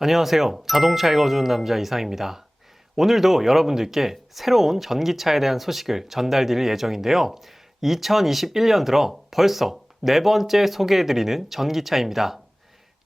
안녕하세요. 자동차 읽어주는 남자 이상입니다. 오늘도 여러분들께 새로운 전기차에 대한 소식을 전달드릴 예정인데요. 2021년 들어 벌써 네 번째 소개해드리는 전기차입니다.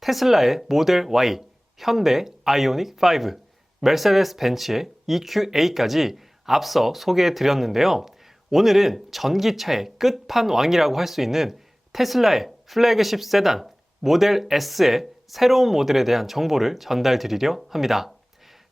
테슬라의 모델 Y, 현대 아이오닉 5, 메르세데스 벤츠의 EQA까지 앞서 소개해드렸는데요. 오늘은 전기차의 끝판왕이라고 할 수 있는 테슬라의 플래그십 세단 모델 S의 새로운 모델에 대한 정보를 전달드리려 합니다.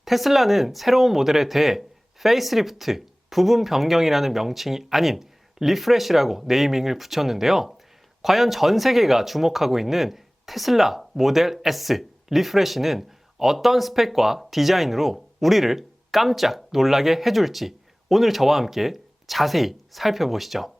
테슬라는 새로운 모델에 대해 페이스리프트, 부분 변경이라는 명칭이 아닌 리프레시라고 네이밍을 붙였는데요. 과연 전 세계가 주목하고 있는 테슬라 모델 S 리프레시는 어떤 스펙과 디자인으로 우리를 깜짝 놀라게 해줄지 오늘 저와 함께 자세히 살펴보시죠.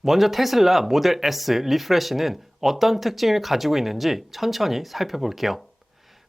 먼저 테슬라 모델 S 리프레시는 어떤 특징을 가지고 있는지 천천히 살펴볼게요.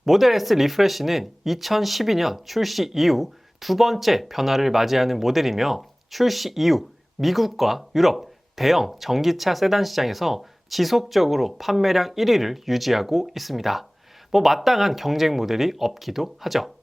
모델 S 리프레시는 2012년 출시 이후 두 번째 변화를 맞이하는 모델이며 출시 이후 미국과 유럽 대형 전기차 세단 시장에서 지속적으로 판매량 1위를 유지하고 있습니다. 뭐 마땅한 경쟁 모델이 없기도 하죠.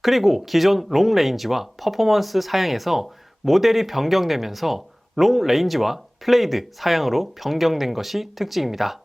그리고 기존 롱 레인지와 퍼포먼스 사양에서 모델이 변경되면서 롱 레인지와 플레이드 사양으로 변경된 것이 특징입니다.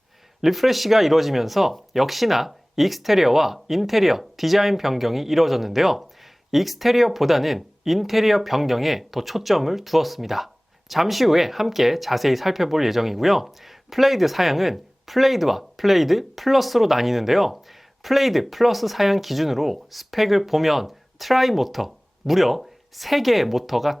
리프레시가 이루어지면서 역시나 익스테리어와 인테리어 디자인 변경이 이루어졌는데요. 익스테리어보다는 인테리어 변경에 더 초점을 두었습니다. 잠시 후에 함께 자세히 살펴볼 예정이고요. 플레이드 사양은 플레이드와 플레이드 플러스로 나뉘는데요. 플레이드 플러스 사양 기준으로 스펙을 보면 트라이 모터 무려 3개의 모터가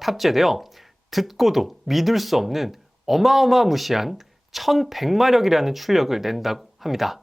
탑재되어 듣고도 믿을 수 없는 어마어마무시한 1100마력이라는 출력을 낸다고 합니다.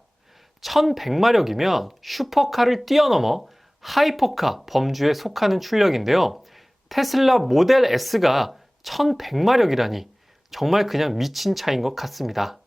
1100마력이면 슈퍼카를 뛰어넘어 하이퍼카 범주에 속하는 출력인데요. 테슬라 모델 S가 1100마력이라니 정말 그냥 미친 차인 것 같습니다.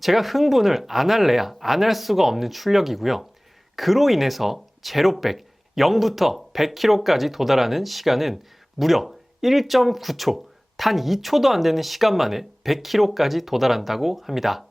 제가 흥분을 안 할래야 안 할 수가 없는 출력이고요. 그로 인해서 제로백 0부터 100km까지 도달하는 시간은 무려 1.9초, 단 2초도 안 되는 시간 만에 100km까지 도달한다고 합니다.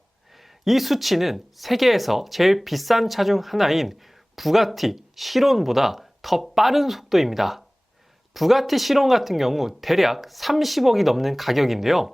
이 수치는 세계에서 제일 비싼 차 중 하나인 부가티 시론보다 더 빠른 속도입니다. 부가티 시론 같은 경우 대략 30억이 넘는 가격인데요.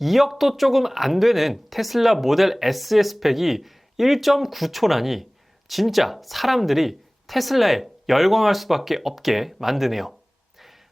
2억도 조금 안 되는 테슬라 모델 S의 스펙이 1.9초라니 진짜 사람들이 테슬라에 열광할 수밖에 없게 만드네요.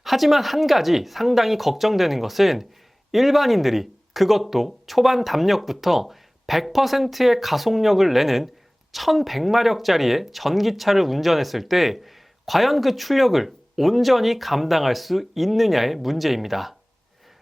하지만 한 가지 상당히 걱정되는 것은 일반인들이 그것도 초반 담력부터 100%의 가속력을 내는 1100마력짜리의 전기차를 운전했을 때 과연 그 출력을 온전히 감당할 수 있느냐의 문제입니다.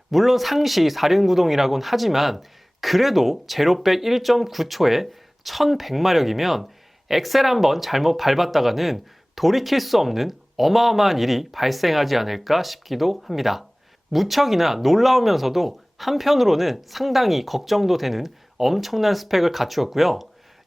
물론 상시 사륜구동이라곤 하지만 그래도 제로백 1.9초에 1100마력이면 엑셀 한번 잘못 밟았다가는 돌이킬 수 없는 어마어마한 일이 발생하지 않을까 싶기도 합니다. 무척이나 놀라우면서도 한편으로는 상당히 걱정도 되는 엄청난 스펙을 갖추었고요.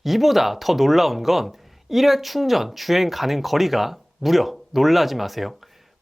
이보다 더 놀라운 건 1회 충전 주행 가능 거리가 무려 놀라지 마세요.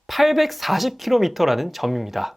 840km라는 점입니다.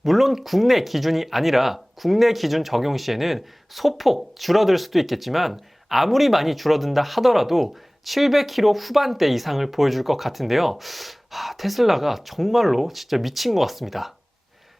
물론 국내 기준이 아니라 국내 기준 적용 시에는 소폭 줄어들 수도 있겠지만 아무리 많이 줄어든다 하더라도 700km 후반대 이상을 보여줄 것 같은데요. 아, 테슬라가 정말로 진짜 미친 것 같습니다.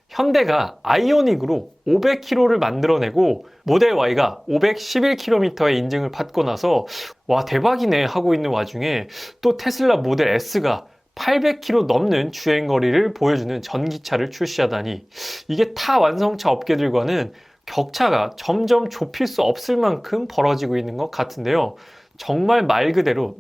현대가 아이오닉으로 500km를 만들어내고 모델 Y가 511km의 인증을 받고 나서 와 대박이네 하고 있는 와중에 또 테슬라 모델 S가 800km 넘는 주행거리를 보여주는 전기차를 출시하다니 이게 타 완성차 업계들과는 격차가 점점 좁힐 수 없을 만큼 벌어지고 있는 것 같은데요. 정말 말 그대로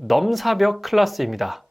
넘사벽 클래스입니다.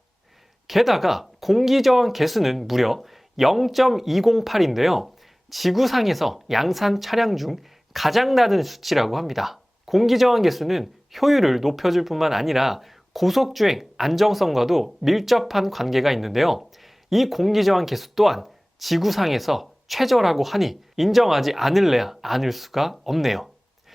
게다가 공기저항 개수는 무려 0.208인데요. 지구상에서 양산 차량 중 가장 낮은 수치라고 합니다. 공기저항 개수는 효율을 높여줄 뿐만 아니라 고속주행 안정성과도 밀접한 관계가 있는데요. 이 공기저항 개수 또한 지구상에서 최저라고 하니 인정하지 않을래야 않을 수가 없네요.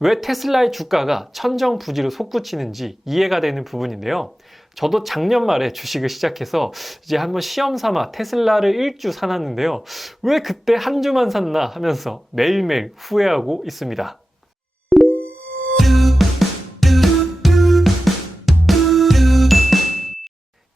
왜 테슬라의 주가가 천정부지로 솟구치는지 이해가 되는 부분인데요. 저도 작년 말에 주식을 시작해서 이제 한번 시험 삼아 테슬라를 일주 사놨는데요. 왜 그때 한 주만 샀나 하면서 매일매일 후회하고 있습니다.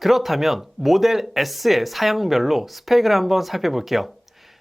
그렇다면 모델 S의 사양별로 스펙을 한번 살펴볼게요.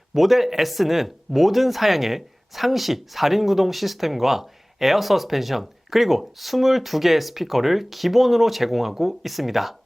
모델 S는 모든 사양에 상시 4륜 구동 시스템과 에어 서스펜션 그리고 22개의 스피커를 기본으로 제공하고 있습니다.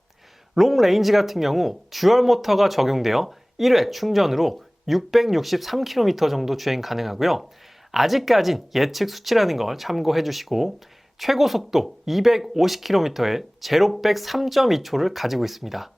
롱 레인지 같은 경우 듀얼 모터가 적용되어 1회 충전으로 663km 정도 주행 가능하고요. 아직까진 예측 수치라는 걸 참고해 주시고 최고 속도 250km에 제로백 3.2초를 가지고 있습니다.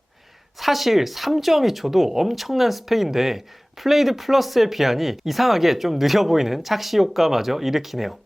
사실 3.2초도 엄청난 스펙인데 플레이드 플러스에 비하니 이상하게 좀 느려 보이는 착시 효과마저 일으키네요.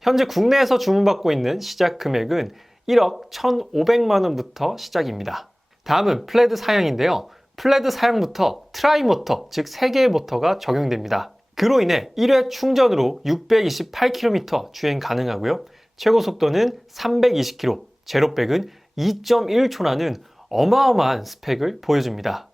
현재 국내에서 주문받고 있는 시작 금액은 1억 1,500만 원부터 시작입니다. 다음은 플레드 사양인데요. 플레드 사양부터 트라이 모터, 즉 3개의 모터가 적용됩니다. 그로 인해 1회 충전으로 628km 주행 가능하고요. 최고 속도는 320km, 제로백은 2.1초라는 어마어마한 스펙을 보여줍니다.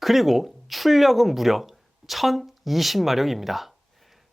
그리고 출력은 무려 1020마력입니다.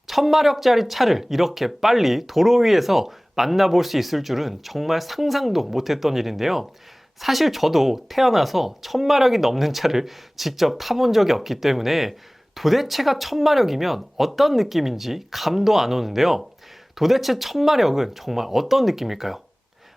1000마력짜리 차를 이렇게 빨리 도로 위에서 만나볼 수 있을 줄은 정말 상상도 못했던 일인데요. 사실 저도 태어나서 1000마력이 넘는 차를 직접 타본 적이 없기 때문에 도대체가 1000마력이면 어떤 느낌인지 감도 안 오는데요. 도대체 1000마력은 정말 어떤 느낌일까요?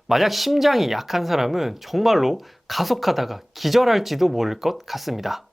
만약 심장이 약한 사람은 정말로 가속하다가 기절할지도 모를 것 같습니다.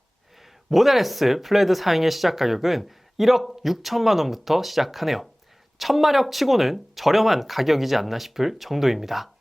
모델 S 플레드 사양의 시작 가격은 1억 6천만 원부터 시작하네요. 천마력 치고는 저렴한 가격이지 않나 싶을 정도입니다.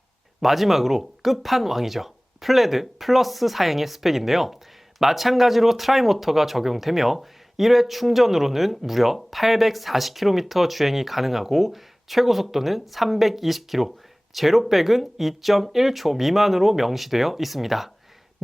마지막으로 끝판왕이죠. 플레드 플러스 사양의 스펙인데요. 마찬가지로 트라이 모터가 적용되며 1회 충전으로는 무려 840km 주행이 가능하고 최고 속도는 320km, 제로백은 2.1초 미만으로 명시되어 있습니다.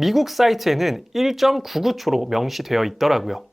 미국 사이트에는 1.99초로 명시되어 있더라고요.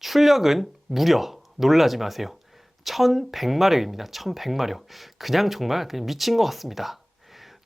출력은 무려 놀라지 마세요. 1100마력입니다. 1100마력. 그냥 정말 그냥 미친 것 같습니다.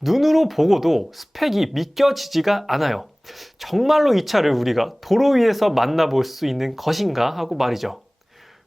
눈으로 보고도 스펙이 믿겨지지가 않아요. 정말로 이 차를 우리가 도로 위에서 만나볼 수 있는 것인가 하고 말이죠.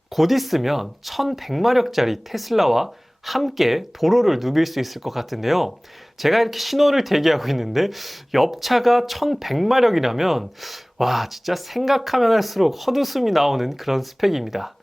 곧 있으면 1100마력짜리 테슬라와 함께 도로를 누빌 수 있을 것 같은데요. 제가 이렇게 신호를 대기하고 있는데 옆차가 1100마력이라면 와 진짜 생각하면 할수록 헛웃음이 나오는 그런 스펙입니다.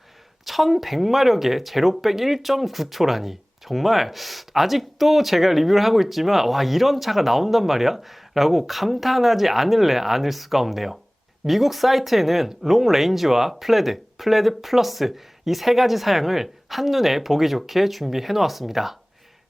1100마력에 제로백 1.9초라니 정말 아직도 제가 리뷰를 하고 있지만 와 이런 차가 나온단 말이야 라고 감탄하지 않을래 않을 수가 없네요. 미국 사이트에는 롱 레인지와 플레드, 플레드 플러스 이 세 가지 사양을 한눈에 보기 좋게 준비해 놓았습니다.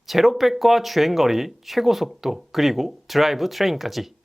제로백과 주행거리, 최고 속도, 그리고 드라이브 트레인까지.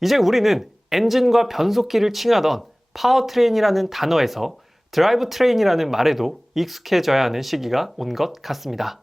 이제 우리는 엔진과 변속기를 칭하던 파워트레인이라는 단어에서 드라이브 트레인이라는 말에도 익숙해져야 하는 시기가 온 것 같습니다.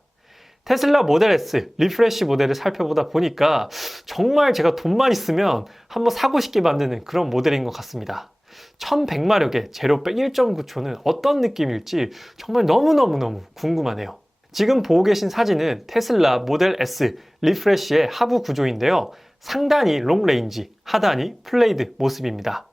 테슬라 모델 S 리프레쉬 모델을 살펴보다 보니까 정말 제가 돈만 있으면 한번 사고 싶게 만드는 그런 모델인 것 같습니다. 1100마력의 제로백 1.9초는 어떤 느낌일지 정말 너무너무너무 궁금하네요. 지금 보고 계신 사진은 테슬라 모델 S 리프레쉬의 하부 구조인데요. 상단이 롱레인지, 하단이 플레이드 모습입니다.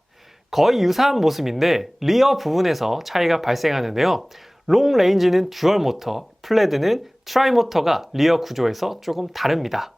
거의 유사한 모습인데 리어 부분에서 차이가 발생하는데요. 롱 레인지는 듀얼 모터, 플레드는 트라이 모터가 리어 구조에서 조금 다릅니다.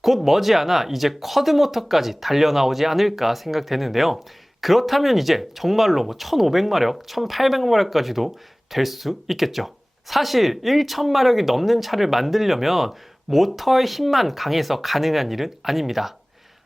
곧 머지않아 이제 쿼드 모터까지 달려 나오지 않을까 생각되는데요. 그렇다면 이제 정말로 뭐 1500마력, 1800마력까지도 될 수 있겠죠. 사실 1000마력이 넘는 차를 만들려면 모터의 힘만 강해서 가능한 일은 아닙니다.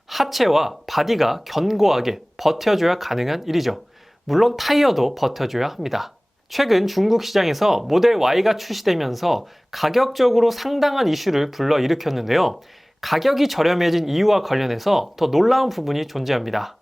하체와 바디가 견고하게 버텨줘야 가능한 일이죠. 물론 타이어도 버텨줘야 합니다. 최근 중국 시장에서 모델 Y가 출시되면서 가격적으로 상당한 이슈를 불러일으켰는데요. 가격이 저렴해진 이유와 관련해서 더 놀라운 부분이 존재합니다.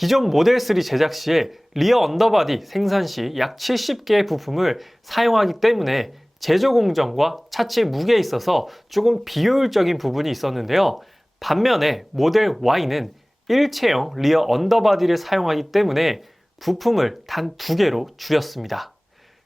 기존 모델 3 제작 시에 리어 언더바디 생산 시 약 70개의 부품을 사용하기 때문에 제조 공정과 차체 무게에 있어서 조금 비효율적인 부분이 있었는데요. 반면에 모델 Y는 일체형 리어 언더바디를 사용하기 때문에 부품을 단 두 개로 줄였습니다.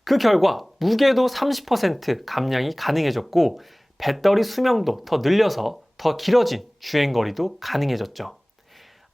그 결과 무게도 30% 감량이 가능해졌고 배터리 수명도 더 늘려서 더 길어진 주행거리도 가능해졌죠.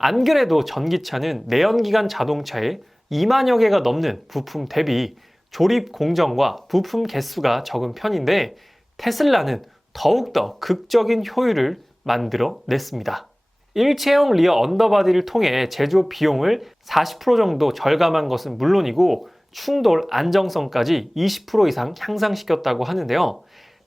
안 그래도 전기차는 내연기관 자동차에 2만여 개가 넘는 부품 대비 조립 공정과 부품 개수가 적은 편인데 테슬라는 더욱더 극적인 효율을 만들어 냈습니다. 일체형 리어 언더바디를 통해 제조 비용을 40% 정도 절감한 것은 물론이고 충돌 안정성까지 20% 이상 향상시켰다고 하는데요.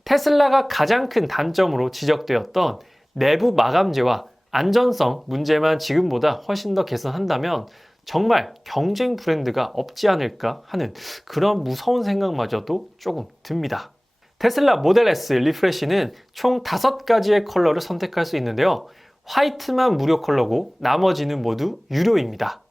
테슬라가 가장 큰 단점으로 지적되었던 내부 마감재와 안전성 문제만 지금보다 훨씬 더 개선한다면 정말 경쟁 브랜드가 없지 않을까 하는 그런 무서운 생각마저도 조금 듭니다. 테슬라 모델 S 리프레시는 총 5가지의 컬러를 선택할 수 있는데요. 화이트만 무료 컬러고 나머지는 모두 유료입니다.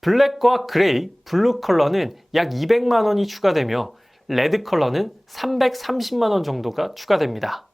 블랙과 그레이, 블루 컬러는 약 200만 원이 추가되며 레드 컬러는 330만 원 정도가 추가됩니다.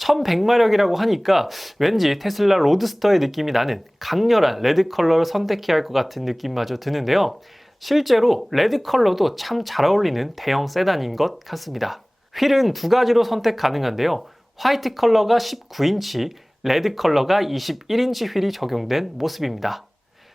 1100마력이라고 하니까 왠지 테슬라 로드스터의 느낌이 나는 강렬한 레드 컬러를 선택해야 할 것 같은 느낌마저 드는데요. 실제로 레드 컬러도 참 잘 어울리는 대형 세단인 것 같습니다. 휠은 두 가지로 선택 가능한데요. 화이트 컬러가 19인치, 레드 컬러가 21인치 휠이 적용된 모습입니다.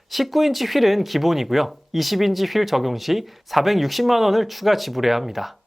19인치 휠은 기본이고요. 20인치 휠 적용 시 460만 원을 추가 지불해야 합니다.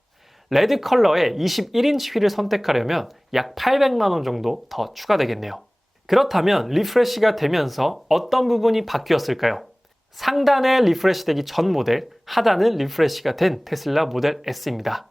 레드 컬러의 21인치 휠을 선택하려면 약 800만 원 정도 더 추가되겠네요. 그렇다면 리프레시가 되면서 어떤 부분이 바뀌었을까요? 상단에 리프레시 되기 전 모델, 하단은 리프레시가 된 테슬라 모델 S입니다.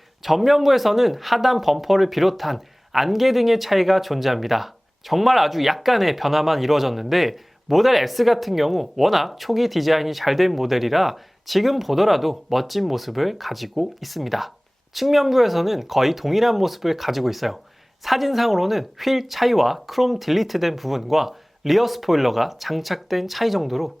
전면부에서는 하단 범퍼를 비롯한 안개 등의 차이가 존재합니다. 정말 아주 약간의 변화만 이루어졌는데 모델 S 같은 경우 워낙 초기 디자인이 잘 된 모델이라 지금 보더라도 멋진 모습을 가지고 있습니다. 측면부에서는 거의 동일한 모습을 가지고 있어요. 사진상으로는 휠 차이와 크롬 딜리트된 부분과 리어 스포일러가 장착된 차이 정도로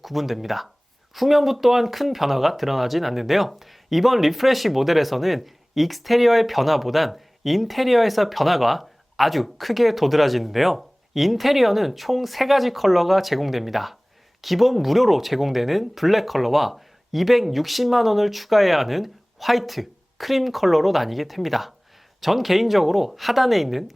구분됩니다. 후면부 또한 큰 변화가 드러나진 않는데요. 이번 리프레시 모델에서는 익스테리어의 변화보단 인테리어에서 변화가 아주 크게 도드라지는데요. 인테리어는 총 3가지 컬러가 제공됩니다. 기본 무료로 제공되는 블랙 컬러와 260만원을 추가해야 하는 화이트, 크림 컬러로 나뉘게 됩니다. 전 개인적으로 하단에 있는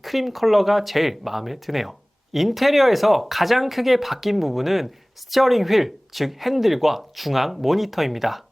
크림 컬러가 제일 마음에 드네요. 인테리어에서 가장 크게 바뀐 부분은 스티어링 휠, 즉 핸들과 중앙 모니터입니다.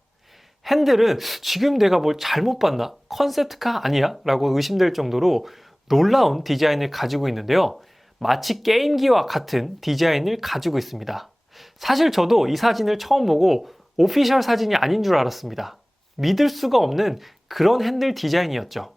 핸들은 지금 내가 뭘 잘못 봤나? 컨셉트카 아니야? 라고 의심될 정도로 놀라운 디자인을 가지고 있는데요. 마치 게임기와 같은 디자인을 가지고 있습니다. 사실 저도 이 사진을 처음 보고 오피셜 사진이 아닌 줄 알았습니다. 믿을 수가 없는 그런 핸들 디자인이었죠.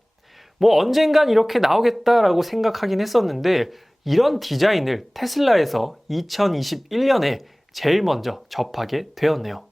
뭐 언젠간 이렇게 나오겠다라고 생각하긴 했었는데 이런 디자인을 테슬라에서 2021년에 제일 먼저 접하게 되었네요.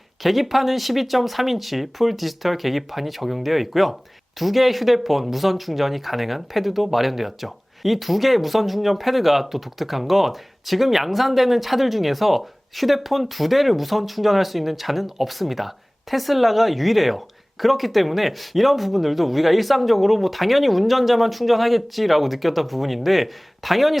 계기판은 12.3인치 풀 디지털 계기판이 적용되어 있고요. 두 개의 휴대폰 무선 충전이 가능한 패드도 마련되었죠. 이 두 개의 무선 충전 패드가 또 독특한 건 지금 양산되는 차들 중에서 휴대폰 두 대를 무선 충전할 수 있는 차는 없습니다. 테슬라가 유일해요. 그렇기 때문에 이런 부분들도 우리가 일상적으로 뭐 당연히 운전자만 충전하겠지라고 느꼈던 부분인데 당연히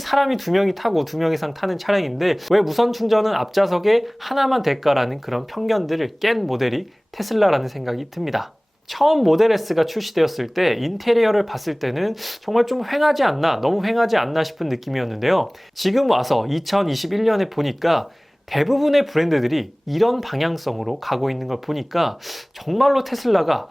사람이 두 명이 타고 두 명 이상 타는 차량인데 왜 무선 충전은 앞좌석에 하나만 될까라는 그런 편견들을 깬 모델이 테슬라라는 생각이 듭니다. 처음 모델 S가 출시되었을 때 인테리어를 봤을 때는 정말 좀 휑하지 않나, 너무 휑하지 않나 싶은 느낌이었는데요. 지금 와서 2021년에 보니까 대부분의 브랜드들이 이런 방향성으로 가고 있는 걸 보니까 정말로 테슬라가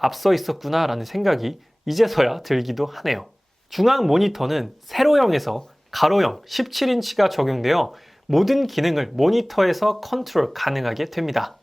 앞서 있었구나라는 생각이 이제서야 들기도 하네요. 중앙 모니터는 세로형에서 가로형 17인치가 적용되어 모든 기능을 모니터에서 컨트롤 가능하게 됩니다.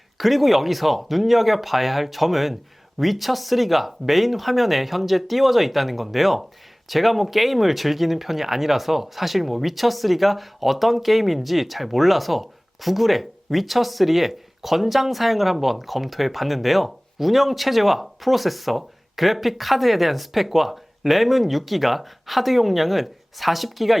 그리고 여기서 눈여겨봐야 할 점은 위쳐3가 메인 화면에 현재 띄워져 있다는 건데요. 제가 뭐 게임을 즐기는 편이 아니라서 사실 뭐 위쳐3가 어떤 게임인지 잘 몰라서 구글의 위쳐3의 권장 사양을 한번 검토해 봤는데요. 운영 체제와 프로세서, 그래픽 카드에 대한 스펙과 램은 6기가, 하드 용량은 40기가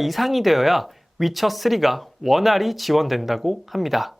이상이 되어야 위쳐3가 원활히 지원된다고 합니다.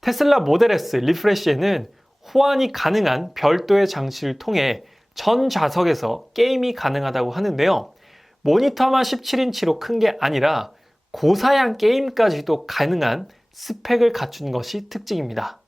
테슬라 모델 S 리프레시에는 호환이 가능한 별도의 장치를 통해 전 좌석에서 게임이 가능하다고 하는데요. 모니터만 17인치로 큰 게 아니라 고사양 게임까지도 가능한 스펙을 갖춘 것이 특징입니다.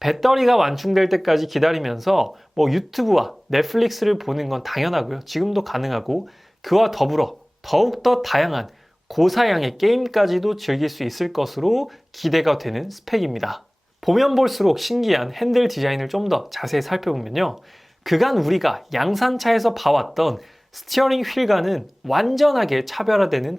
배터리가 완충될 때까지 기다리면서 뭐 유튜브와 넷플릭스를 보는 건 당연하고요. 지금도 가능하고 그와 더불어 더욱더 다양한 고사양의 게임까지도 즐길 수 있을 것으로 기대가 되는 스펙입니다. 보면 볼수록 신기한 핸들 디자인을 좀 더 자세히 살펴보면요. 그간 우리가 양산차에서 봐왔던 스티어링 휠과는 완전하게 차별화되는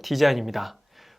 디자인입니다.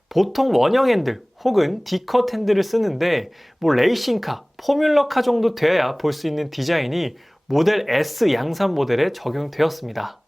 보통 원형 핸들 혹은 D컷 핸들을 쓰는데 뭐 레이싱카, 포뮬러카 정도 돼야 볼 수 있는 디자인이 모델 S 양산 모델에 적용되었습니다.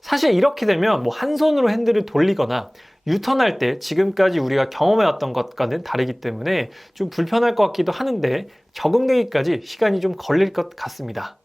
사실 이렇게 되면 뭐 한 손으로 핸들을 돌리거나 유턴할 때 지금까지 우리가 경험해왔던 것과는 다르기 때문에 좀 불편할 것 같기도 하는데 적응되기까지 시간이 좀 걸릴 것 같습니다.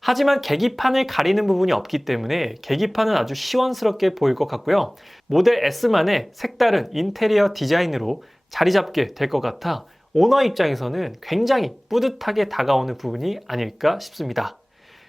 하지만 계기판을 가리는 부분이 없기 때문에 계기판은 아주 시원스럽게 보일 것 같고요. 모델 S만의 색다른 인테리어 디자인으로 자리 잡게 될 것 같아 오너 입장에서는 굉장히 뿌듯하게 다가오는 부분이 아닐까 싶습니다.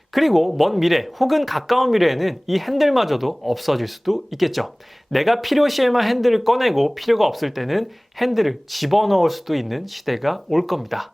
그리고 먼 미래 혹은 가까운 미래에는 이 핸들마저도 없어질 수도 있겠죠. 내가 필요시에만 핸들을 꺼내고 필요가 없을 때는 핸들을 집어넣을 수도 있는 시대가 올 겁니다.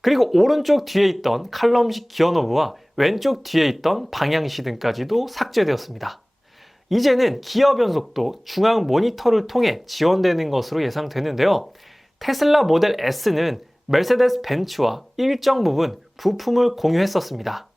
그리고 오른쪽 뒤에 있던 칼럼식 기어 노브와 왼쪽 뒤에 있던 방향시 등까지도 삭제되었습니다. 이제는 기어 변속도 중앙 모니터를 통해 지원되는 것으로 예상되는데요. 테슬라 모델 S는 메르세데스 벤츠와 일정 부분 부품을 공유했었습니다.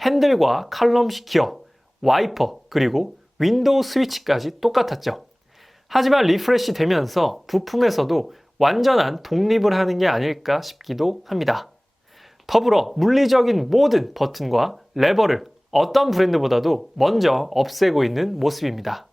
핸들과 칼럼식 기어, 와이퍼, 그리고 윈도우 스위치까지 똑같았죠. 하지만 리프레시 되면서 부품에서도 완전한 독립을 하는 게 아닐까 싶기도 합니다. 더불어 물리적인 모든 버튼과 레버를 어떤 브랜드보다도 먼저 없애고 있는 모습입니다.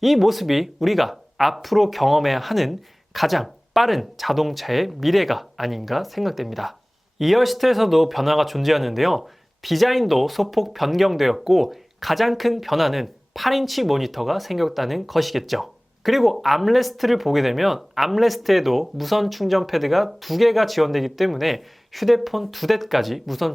이 모습이 우리가 앞으로 경험해야 하는 가장 빠른 자동차의 미래가 아닌가 생각됩니다. 2열 시트에서도 변화가 존재하는데요. 디자인도 소폭 변경되었고 가장 큰 변화는 8인치 모니터가 생겼다는 것이겠죠. 그리고 암레스트를 보게 되면 암레스트에도 무선 충전 패드가 두 개가 지원되기 때문에 휴대폰 두 대까지 무선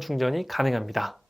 충전이 가능합니다.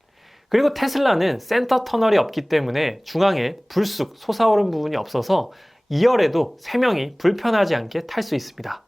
그리고 테슬라는 센터 터널이 없기 때문에 중앙에 불쑥 솟아오른 부분이 없어서 2열에도 3명이 불편하지 않게 탈 수 있습니다.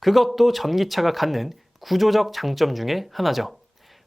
그것도 전기차가 갖는 구조적 장점 중에 하나죠.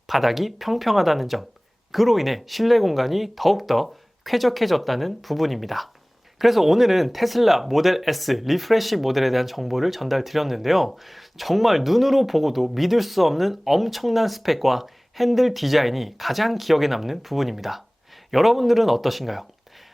바닥이 평평하다는 점. 그로 인해 실내 공간이 더욱더 쾌적해졌다는 부분입니다. 그래서 오늘은 테슬라 모델 S 리프레시 모델에 대한 정보를 전달 드렸는데요. 정말 눈으로 보고도 믿을 수 없는 엄청난 스펙과 핸들 디자인이 가장 기억에 남는 부분입니다. 여러분들은 어떠신가요?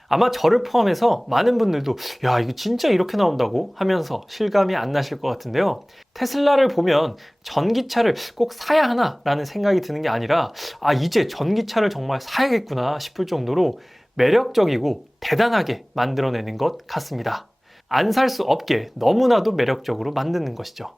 아마 저를 포함해서 많은 분들도 야 이거 진짜 이렇게 나온다고 하면서 실감이 안 나실 것 같은데요. 테슬라를 보면 전기차를 꼭 사야 하나 라는 생각이 드는 게 아니라 아 이제 전기차를 정말 사야겠구나 싶을 정도로 매력적이고 대단하게 만들어내는 것 같습니다. 안 살 수 없게 너무나도 매력적으로 만드는 것이죠.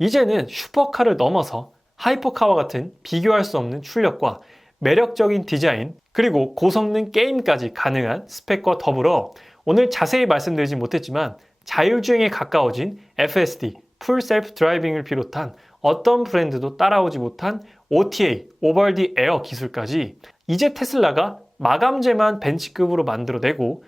이제는 슈퍼카를 넘어서 하이퍼카와 같은 비교할 수 없는 출력과 매력적인 디자인, 그리고 고성능 게임까지 가능한 스펙과 더불어 오늘 자세히 말씀드리지 못했지만 자율주행에 가까워진 FSD, 풀 셀프 드라이빙을 비롯한 어떤 브랜드도 따라오지 못한 OTA, 오버 디 에어 기술까지 이제 테슬라가 마감재만 벤치급으로 만들어내고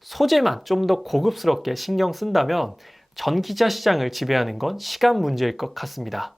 소재만 좀 더 고급스럽게 신경 쓴다면 전기차 시장을 지배하는 건 시간 문제일 것 같습니다.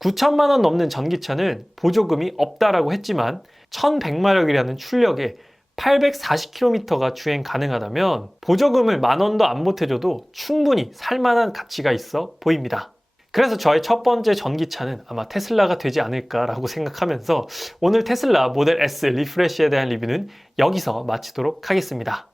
9천만 원 넘는 전기차는 보조금이 없다라고 했지만 1100마력이라는 출력에 840km가 주행 가능하다면 보조금을 만 원도 안 보태줘도 충분히 살만한 가치가 있어 보입니다. 그래서 저의 첫 번째 전기차는 아마 테슬라가 되지 않을까라고 생각하면서 오늘 테슬라 모델 S 리프레시에 대한 리뷰는 여기서 마치도록 하겠습니다.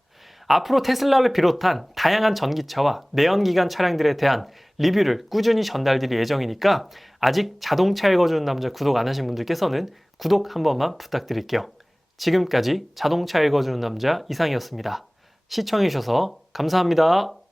앞으로 테슬라를 비롯한 다양한 전기차와 내연기관 차량들에 대한 리뷰를 꾸준히 전달드릴 예정이니까 아직 자동차 읽어주는 남자 구독 안 하신 분들께서는 구독 한 번만 부탁드릴게요. 지금까지 자동차 읽어주는 남자 이상이었습니다. 시청해주셔서 감사합니다.